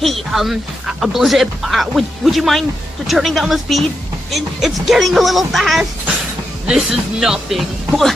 Hey, um, uh, Blizzard, uh, would, would you mind turning down the speed? It, it's getting a little fast. This is nothing. What,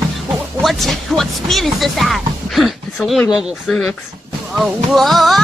what, what speed is this at? It's only level 6. Oh, whoa!